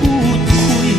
พูดคุย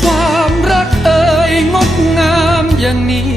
ความรักเอ่ยงดงามอย่างนี้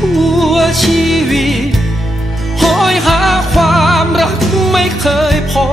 นชั่วชีวิตหอยหาความรักไม่เคยพอ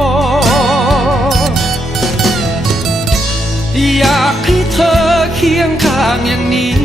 อยากให้เธอเคียงข้างอย่างนี้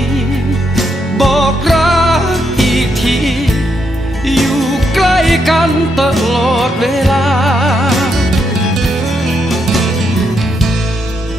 บอกรักอีกที อยู่ใกล้กันตลอดเวลา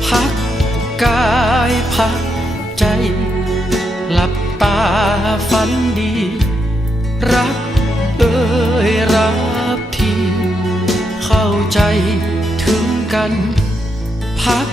พักกายพัก นดี รักเอ่ยรับทีเข้าใจถึงกัน พัก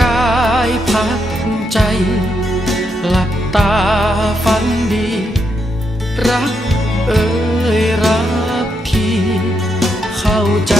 กายพักใจ หลับตาฝันดี รักเอ่ยรับทีเข้าใจ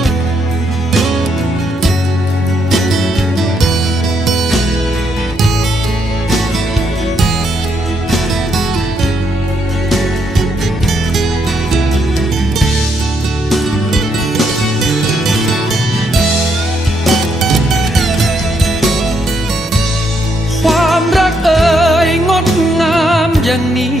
อย่างนี้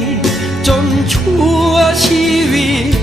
จนชั่วชีวิต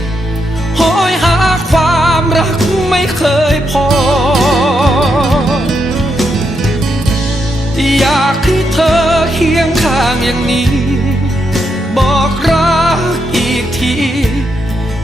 หอยหาความรักไม่เคยพอ อยากให้เธอเคียงข้างอย่างนี้ บอกรักอีกที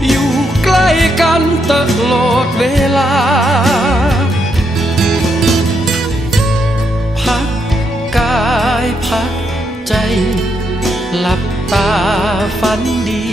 อยู่ใกล้กันตลอดเวลาพักกายพักใจ หลับตาฝันดี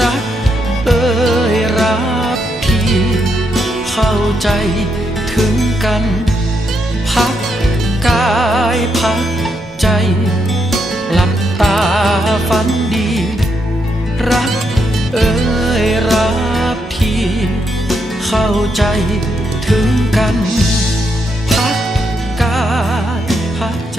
รักเอ่ยรับทีเข้าใจถึงกัน พักกายพักใจ หลับตาฝันดี รักเอ่ยรับทีเข้าใจ